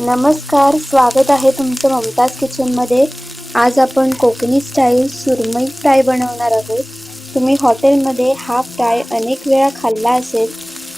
नमस्कार स्वागत आहे तुमचं ममताज किचनमध्ये. आज आपण कोकणी स्टाईल सुरमई फ्राय बनवणार आहोत. तुम्ही हॉटेलमध्ये हा फ्राय अनेक वेळा खाल्ला असेल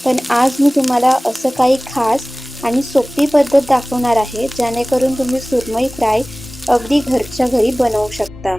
पण आज मी तुम्हाला असं काही खास आणि सोपी पद्धत दाखवणार आहे जेणेकरून तुम्ही सुरमई फ्राय अगदी घरच्या घरी बनवू शकता.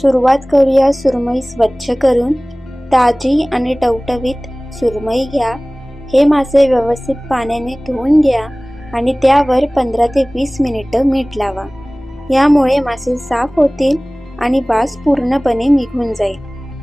सुरुवात करूया सुरमई स्वच्छ करून. ताजी आणि टवटवीत सुरमई घ्या. हे मासे व्यवस्थित पाण्याने धुवून घ्या आणि त्यावर पंधरा ते वीस मिनिटं मीठ लावा. यामुळे मासे साफ होतील आणि वास पूर्णपणे निघून जाईल.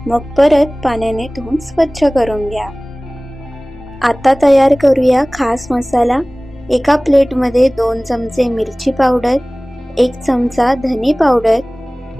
मग परत पाण्याने धुवून स्वच्छ करून घ्या. आता तयार करूया खास मसाला. एका प्लेटमध्ये दोन चमचे मिरची पावडर एक चमचा धने पावडर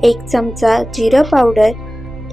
एक चमचा जिरं पावडर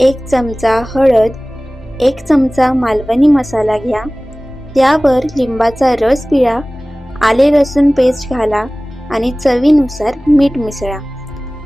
एक चमचा हळद एक चमचा मालवणी मसाला घ्या. त्यावर लिंबाचा रस पिळा आले लसूण पेस्ट घाला आणि चवीनुसार मीठ मिसळा.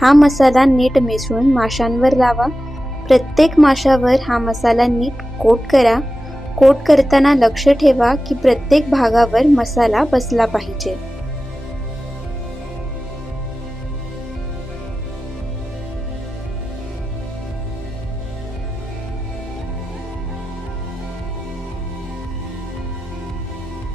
हा मसाला नीट मिसळून माशांवर लावा. प्रत्येक माशावर हा मसाला नीट कोट करा. कोट करताना लक्ष ठेवा की प्रत्येक भागावर मसाला बसला पाहिजे.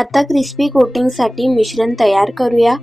आता क्रिस्पी कोटिंगसाठी मिश्रण तयार करूया.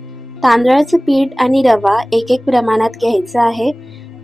तांदळाचं पीठ आणि रवा एक एक प्रमाणात घ्यायचा आहे.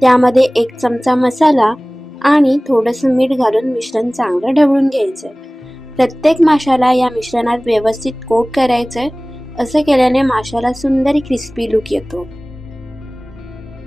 त्यामध्ये एक चमचा मसाला आणि थोडंसं मीठ घालून मिश्रण चांगलं ढवळून घ्यायचं. प्रत्येक माशाला या मिश्रणात व्यवस्थित कोट करायचं असं केल्याने माशाला सुंदर क्रिस्पी लुक येतो.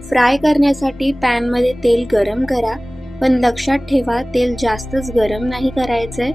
फ्राय करण्यासाठी पॅनमध्ये तेल गरम करा. पण लक्षात ठेवा तेल जास्तच गरम नाही करायचंय.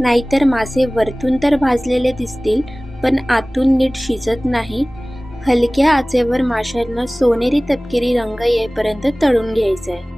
नाहीतर मासे वरतून तर भाजलेले दिसतील पण आतून नीट शिजत नाही. हलक्या आचेवर माशांना सोनेरी तपकिरी रंग येईपर्यंत तळून घ्यायचं आहे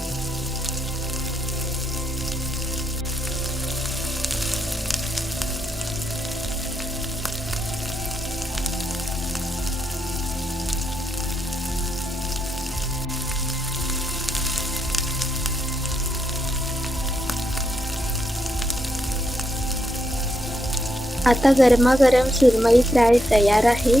आता गरमागरम सुरमई फ्राय तयार आहे.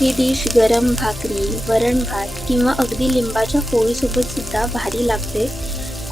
ही डिश गरम भाकरी वरण भात किंवा अगदी लिंबाच्या पोळीसोबत सुद्धा भारी लागते.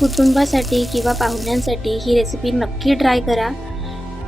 कुटुंबासाठी किंवा पाहुण्यांसाठी ही रेसिपी नक्की ट्राय करा.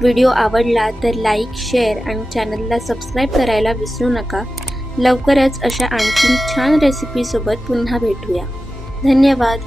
व्हिडिओ आवडला तर लाईक शेअर आणि चॅनलला सबस्क्राईब करायला विसरू नका. लवकरच अशा आणखीन छान रेसिपीसोबत पुन्हा भेटूया. धन्यवाद.